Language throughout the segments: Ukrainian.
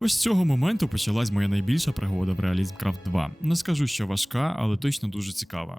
Ось з цього моменту почалась моя найбільша пригода в Realism Craft 2. Не скажу, що важка, але точно дуже цікава.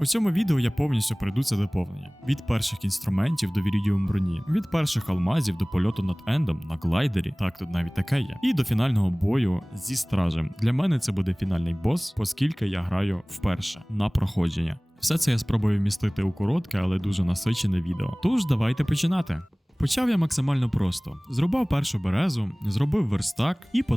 У цьому відео я повністю пройду це доповнення. Від перших інструментів до вірідіум броні, від перших алмазів до польоту над ендом на глайдері, так тут навіть таке є, і до фінального бою зі стражем. Для мене це буде фінальний бос, оскільки я граю вперше на проходження. Все це я спробую вмістити у коротке, але дуже насичене відео. Тож давайте починати. Почав я максимально просто: зрубав першу березу, зробив верстак і по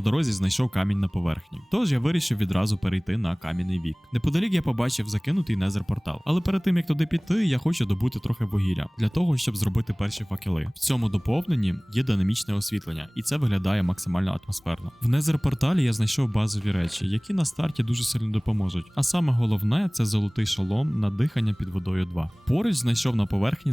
дорозі знайшов камінь на поверхні. Тож я вирішив відразу перейти на кам'яний вік. Неподалік я побачив закинутий незер портал. Але перед тим як туди піти, я хочу добути трохи вугілля для того, щоб зробити перші факели. В цьому доповненні є динамічне освітлення, і це виглядає максимально атмосферно. В незер порталі я знайшов базові речі, які на старті дуже сильно допоможуть. А саме головне це золотий шолом на дихання під водою 2. Поруч знайшов на поверхні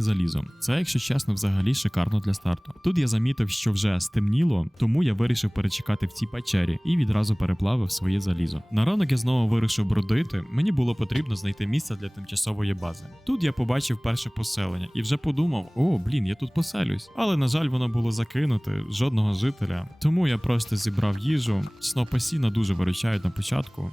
залізо. Це, якщо чесно, взагалі шикарно для старту. Тут я замітив, що вже стемніло, тому я вирішив перечекати в цій печері і відразу переплавив своє залізо. На ранок я знову вирішив бродити. Мені було потрібно знайти місце для тимчасової бази. Тут я побачив перше поселення і вже подумав: о, блін, я тут поселюсь. Але на жаль, воно було закинуте, жодного жителя. Тому я просто зібрав їжу. Снопасіна дуже виручають на початку.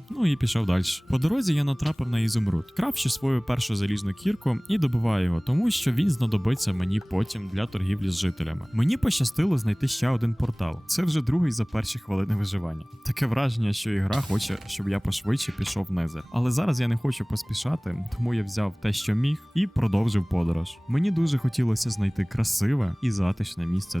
Ну і пішов далі. По дорозі я натрапив на ізумруд, кравши свою першу залізну кірку і добиваю його, тому що він знадобиться мені потім для торгівлі з жителями. Мені пощастило знайти ще один портал. Це вже другий за перші хвилини виживання. Таке враження, що ігра хоче, щоб я пошвидше пішов в незер. Але зараз я не хочу поспішати, тому я взяв те, що міг, і продовжив подорож. Мені дуже хотілося знайти красиве і затишне місце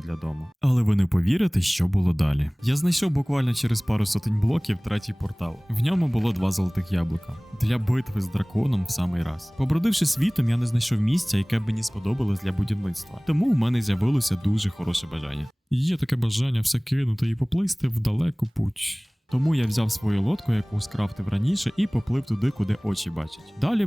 для дому. Але ви не повірите, що було далі. Я знайшов буквально через пару сотень блоків третій портал. В ньому було два золотих яблука для битви з драконом в самий раз. Побродивши світом, я не знайшов місця, яке б мені сподобалось для будівництва. Тому в мене з'явилося дуже хороше бажання. Є таке бажання все кинути і поплисти в далеку путь. Тому я взяв свою лодку, яку скрафтив раніше, і поплив туди, куди очі бачать. Далі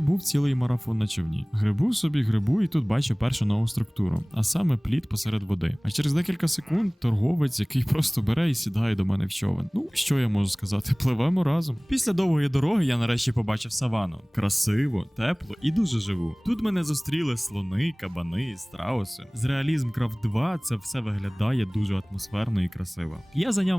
був цілий марафон на човні. Грибу собі, грибу, і тут бачу першу нову структуру, а саме плід посеред води. А через декілька секунд торговець, який просто бере і сідає до мене в човен. Ну що я можу сказати? Пливемо разом. Після довгої дороги я нарешті побачив савану. Красиво, тепло і дуже живу. Тут мене зустріли слони, кабани, страуси. З реалізм Крафт 2 це все виглядає дуже атмосферно і красиво. Я зайняв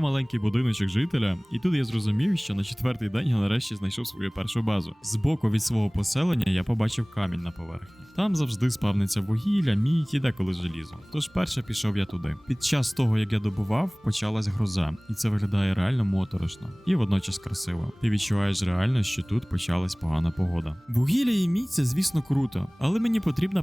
маленький будиночок жителя, і тут я зрозумів, що на четвертий день я нарешті знайшов свою першу базу. Збоку від свого поселення я побачив камінь на поверхні. Там завжди спавниться вугілля, мідь і деколи желізо. Тож перше пішов я туди. Під час того, як я добував, почалась гроза, і це виглядає реально моторошно і водночас красиво. Ти відчуваєш реально, що тут почалась погана погода. Вугілля і мідь це, звісно, круто, але мені потрібна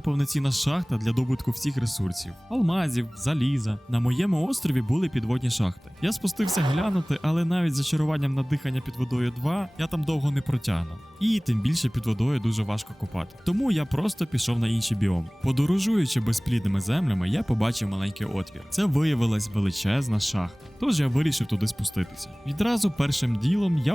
повноцінна шахта для добутку всіх ресурсів: алмазів, заліза. На моєму острові були підводні шахти. Я спустився глянути, але навіть з зачаруванням на дихання під водою 2 я там довго не протягну. І тим більше під водою дуже важко копати. Тому я просто пішов на інший біом. Подорожуючи безплідними землями, я побачив маленький отвір. Це виявилась величезна шахта. Тож я вирішив туди спуститися. Відразу першим ділом я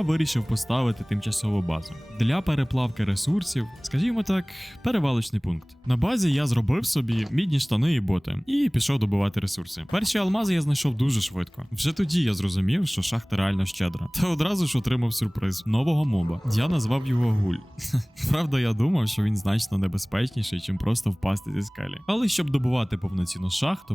вирішив поставити тимчасову базу для переплавки ресурсів, скажімо так, перевалочний пункт. На базі я зробив собі мідні штани і боти і пішов добувати ресурси. Перші алмази я знайшов дуже швидко. Вже тоді я зрозумів, що шахта реально щедра. Та одразу ж отримав сюрприз нового моба. Я назвав його гуль. Правда, я думав, що він значно небезпечніший, чим просто впасти зі скелі. Але щоб добувати повноцінну шахту,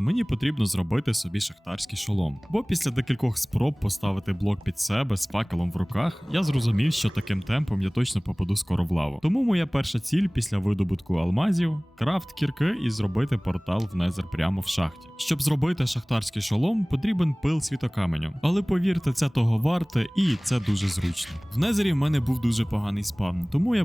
мені потрібно зробити собі шахтарський шолом. Бо після декількох спроб поставити блок під себе з факелом в руках, я зрозумів, що таким темпом я точно попаду скоро в лаву. Тому моя перша ціль після видобутку алмазів крафт кірки і зробити портал в незер прямо в шахті. Щоб зробити шахтарський шолом, потрібен пил світокаменю. Але повірте, це того варте і це дуже зручно. В незері в мене був дуже поганий спавн, тому я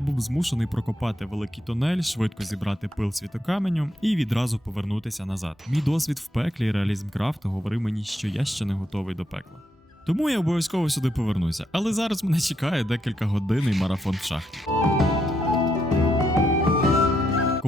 був змушений прокопати великий тунель, швидко зібрати пил світокаменю і відразу повернутися назад. Мій досвід в пеклі і реалізм крафту говорив мені, що я ще не готовий до пекла. Тому я обов'язково сюди повернуся. Але зараз мене чекає декілька годин і марафон в шахті.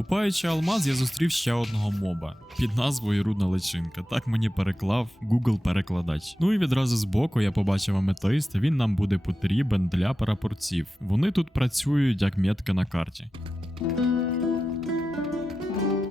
Купаючи алмаз, я зустрів ще одного моба під назвою Рудна личинка. Так мені переклав Google перекладач. Ну і відразу збоку я побачив аметист, він нам буде потрібен для парапорців. Вони тут працюють як метка на карті.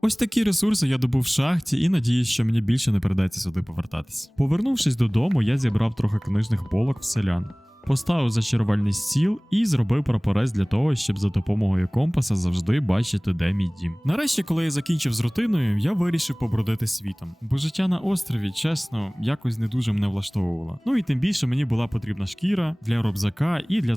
Ось такі ресурси я добув в шахті і надіюсь, що мені більше не придеться сюди повертатись. Повернувшись додому, я зібрав трохи книжних полок в селян. Поставив зачарувальний стіл і зробив прапорець для того, щоб за допомогою компаса завжди бачити, де мій дім. Нарешті, коли я закінчив з рутиною, я вирішив побродити світом, бо життя на острові, чесно, якось не дуже мене влаштовувало. Ну і тим більше мені була потрібна шкіра для рюкзака і для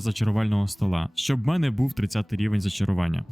зачарувального стола, щоб в мене був 30 рівень зачарування.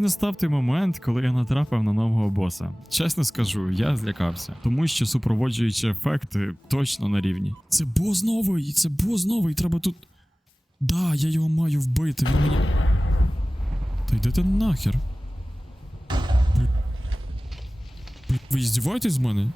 Ось настав той момент, коли я натрапив на нового боса. Чесно скажу, я злякався, тому що супроводжуючі ефекти точно на рівні. Це бос новий, це бос новий, треба тут. Да, я його маю вбити, він мені. Та йди ти нахер. Блін, Ви здіваєтесь з мене?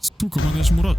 Сука, мене ж мурат.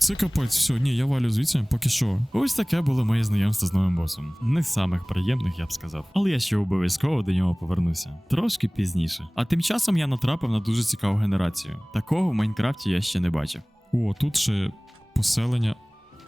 Це капець, все, ні, я валю звідси, поки що. Ось таке було моє знайомство з новим босом. Не самих приємних, я б сказав. Але я ще обов'язково до нього повернуся. Трошки пізніше. А тим часом я натрапив на дуже цікаву генерацію. Такого в Майнкрафті я ще не бачив. О, тут ще поселення.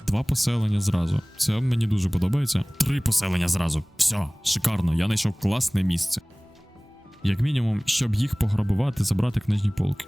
Два поселення зразу. Це мені дуже подобається. Три поселення зразу. Все, шикарно, я знайшов класне місце. Як мінімум, щоб їх пограбувати, забрати книжні полки.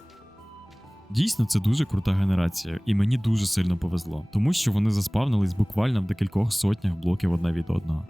Дійсно, це дуже крута генерація, і мені дуже сильно повезло, тому що вони заспавнились буквально в декількох сотнях блоків одна від одного.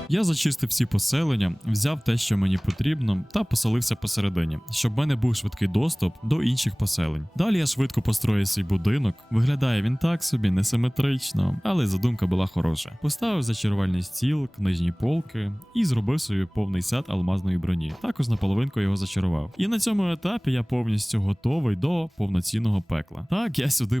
Я зачистив всі поселення, взяв те, що мені потрібно, та поселився посередині, щоб в мене був швидкий доступ до інших поселень. Далі я швидко построїв свій будинок. Виглядає він так собі, несиметрично, але задумка була хороша. Поставив зачарувальний стіл, книжні полки і зробив собі повний сет алмазної броні. Також наполовинку його зачарував. І на цьому етапі я повністю готовий до повноцінного пекла. Так, я сюди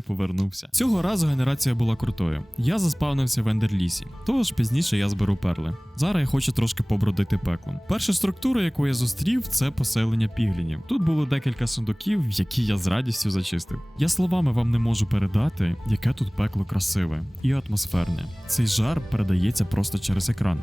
повернувся. Цього разу генерація була крутою. Я заспавнився в ендерлісі, тож пізніше я зберу перли. Зараз я хочу трошки побродити пеклом. Перша структура, яку я зустрів, це поселення піглінів. Тут було декілька сундуків, які я з радістю зачистив. Я словами вам не можу передати, яке тут пекло красиве і атмосферне. Цей жар передається просто через екран.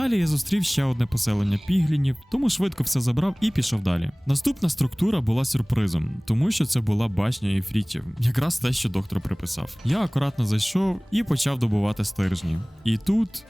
Далі я зустрів ще одне поселення піглінів, тому швидко все забрав і пішов далі. Наступна структура була сюрпризом, тому що це була башня ефрітів, якраз те, що доктор приписав. Я акуратно зайшов і почав добувати стержні. І тут.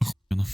Охуєнно.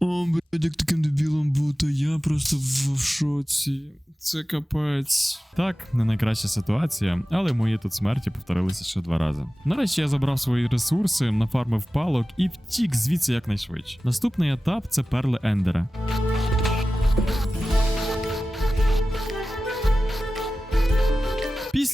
О, блядь, як таким дебілом бути, я просто в шоці. Це капець. Так, не найкраща ситуація, але мої тут смерті повторилися ще два рази. Нарешті я забрав свої ресурси, нафармив палок і втік звідси якнайшвидше. Наступний етап це перли Ендера.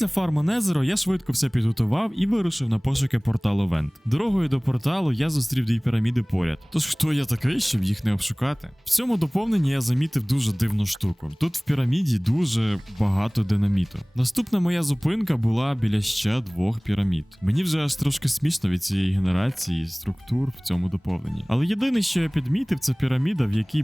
Після фарму Незеро я швидко все підготував і вирушив на пошуки порталу Вент. Дорогою до порталу я зустрів дві піраміди поряд. Тож хто я такий, щоб їх не обшукати? В цьому доповненні я замітив дуже дивну штуку. Тут в піраміді дуже багато динаміту. Наступна моя зупинка була біля ще двох пірамід. Мені вже аж трошки смішно від цієї генерації структур в цьому доповненні. Але єдине, що я підмітив, це піраміда, в якій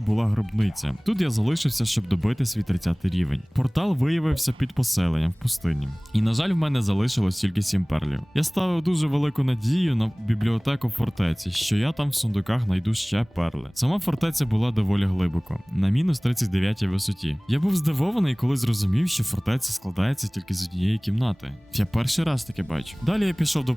була гробниця. Тут я залишився, щоб добити свій 30 рівень. Портал виявився під поселенням в пустині. І на жаль, в мене залишилось тільки 7 перлів. Я ставив дуже велику надію на бібліотеку фортеці, що я там в сундуках знайду ще перли. Сама фортеця була доволі глибоко, на мінус 39 висоті. Я був здивований, коли зрозумів, що фортеця складається тільки з однієї кімнати. Я перший раз таке бачу. Далі я пішов до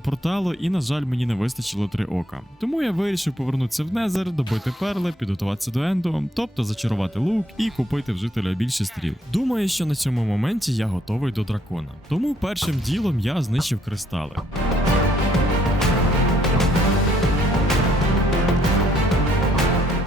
порталу, і, на жаль, мені не вистачило три ока. Тому я вирішив повернутися в Незер, добити перли, підготуватися до енду, тобто зачарувати лук і купити в жителя більше стріл. Думаю, що на цьому моменті я готовий до дракона. Тому першим ділом я знищив кристали.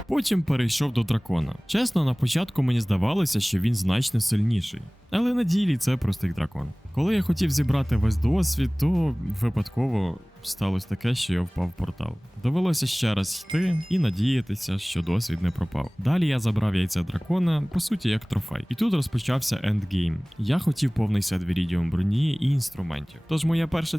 Потім перейшов до дракона. Чесно, на початку мені здавалося, що він значно сильніший. Але на ділі це простий дракон. Коли я хотів зібрати весь досвід, то випадково сталося таке, що я впав в портал. Довелося ще раз йти і надіятися, що досвід не пропав. Далі я забрав яйця дракона, по суті, як трофей. І тут розпочався ендгейм. Я хотів повний сет вірідіум броні і інструментів. Тож моя перша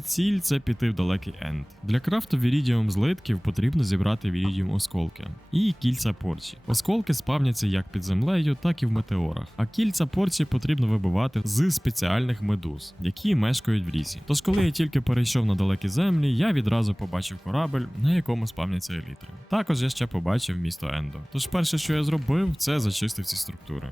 ціль це піти в далекий енд. Для крафту вірідіум злитків потрібно зібрати вірідіум осколки і кільця порчі. Осколки спавняться як під землею, так і в метеорах. А кільця порчі потрібно вибивати з спеціальних медуз, які мешкають в лісі. Тож, коли я тільки перейшов на далекі землі, я відразу побачив корабль, на якому спавняться елітри. Також я ще побачив місто Ендо. Тож перше, що я зробив, це зачистив ці структури.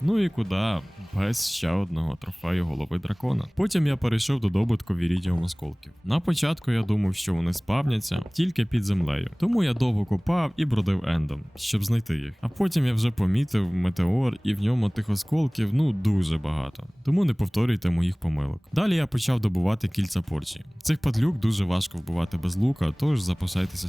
Ну і куди? Без ще одного трофею голови дракона. Потім я перейшов до добутку вірідіум осколків. На початку я думав, що вони спавняться тільки під землею. Тому я довго копав і бродив ендом, щоб знайти їх. А потім я вже помітив метеор, і в ньому тих осколків ну дуже багато. Тому не повторюйте моїх помилок. Далі я почав добувати кільця порчі. Цих падлюк дуже важко вбивати без лука, тож запасайтеся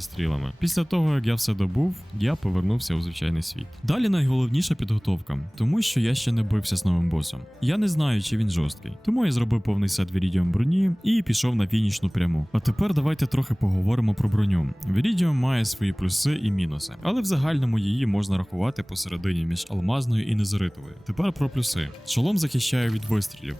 стрілами. Після того, як я все добув, я повернувся у звичайний світ. Далі найголовніша підготовка, тому що я ще не бився з новим босом. Я не знаю, чи він жорсткий. Тому я зробив повний сет Вірідіум броні і пішов на фінішну пряму. А тепер давайте трохи поговоримо про броню. Вірідіум має свої плюси і мінуси, але в загальному її можна рахувати посередині між алмазною і незеритовою. Тепер про плюси. Шолом захищає від вистрілів.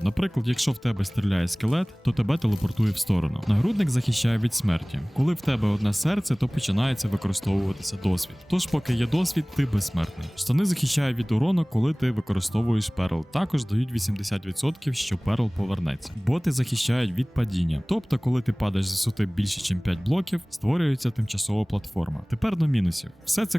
Наприклад, якщо в тебе стріляє скелет, то тебе телепортує в сторону. Нагрудник захищає від смерті. Коли в тебе одне серце, то починається використовуватися досвід. Тож, поки є досвід, ти безсмертний. Штани захищають від урону, коли ти використовуєш перл. Також дають 80%, що перл повернеться. Боти захищають від падіння. Тобто, коли ти падаєш з висоти більше, ніж 5 блоків, створюється тимчасова платформа. Тепер до мінусів. Все це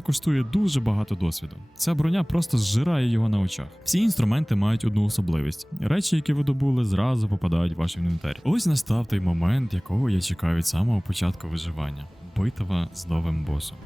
коштує дуже багато досвіду. Ця броня просто зжирає його на очах. Всі інструменти мають одну особливість: речі, які ви добули, зразу попадають в ваш інвентар. Ось настав той момент, якого я чекаю від самого початку виживання. Битва з новим босом.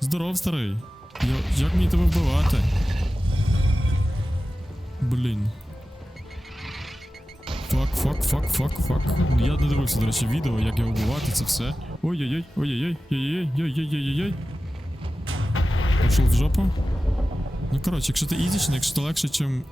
Здоров, старий. Я, як мені тебе вбивати? Блін. Фак, фак, фак, фак, фак. Я не дивився, до речі, відео, як його вбивати, це все. Ой-ой-ой, ой-ой-ой, ой-ой-ой, ой-ой-ой-ой. Пішов в жопу. Ну, коротше, якщо ти ізічний, якщо ти легше, ніж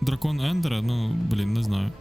дракон Ендера, ну, блін, не знаю.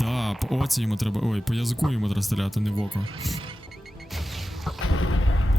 Да, по оці йому треба. Ой, по язику йому треба стріляти, не в око.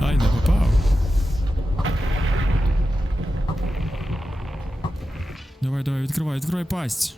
Ай, не попав. Давай, давай, відкривай, відкривай пасть.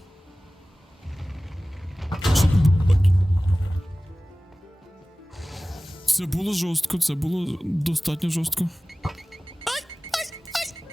Це було жорстко, це було достатньо жорстко. Ай, ай, ай!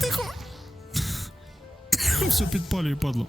Тихо! Все підпалює, падло.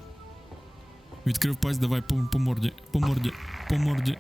Відкрив пасть, давай по, по морді, по морді, по морді.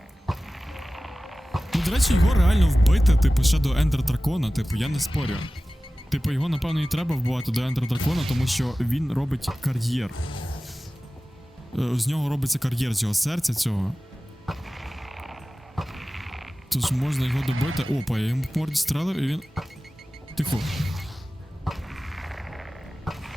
Ну, до речі, його реально вбити, типу, ще до Ендер Дракона, типу, я не спорю. Типу, його, напевно, і треба вбивати до Ендер Дракона, тому що він робить кар'єр. Е, З нього робиться кар'єр з його серця цього. Тож можна його добити. Опа, я йому по морді стрелив і він. Тихо.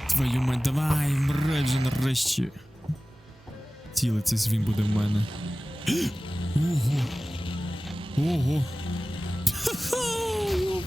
Твою мать, давай, мре вже нарешті. Цілиться він буде в мене. Ого. Ого.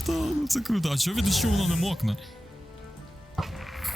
Ну це круто. А чого від що воно не мокне?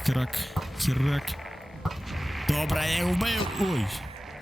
Херак, херак. Добре, я його вбив. Ой.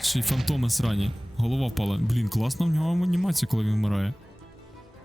Ще й фантоми срані. Голова впала. Блін, класна в нього анімація, коли він вмирає.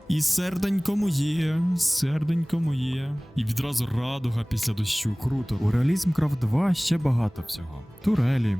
І серденько моє, серденько моє. І відразу радуга після дощу. Круто. У Реалізм Крафт 2 ще багато всього. Турелі.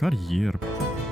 Кар'єр.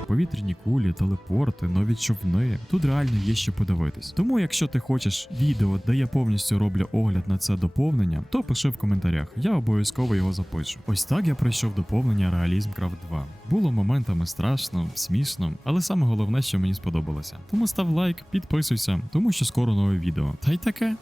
Повітряні кулі, телепорти, нові човни. Тут реально є що подивитись. Тому, якщо ти хочеш відео, де я повністю роблю огляд на це доповнення, то пиши в коментарях, я обов'язково його запишу. Ось так я пройшов доповнення Реалізм Крафт 2. Було моментами страшно, смішно, але саме головне, що мені сподобалося. Тому став лайк, підписуйся, тому що скоро нове відео. Та й таке.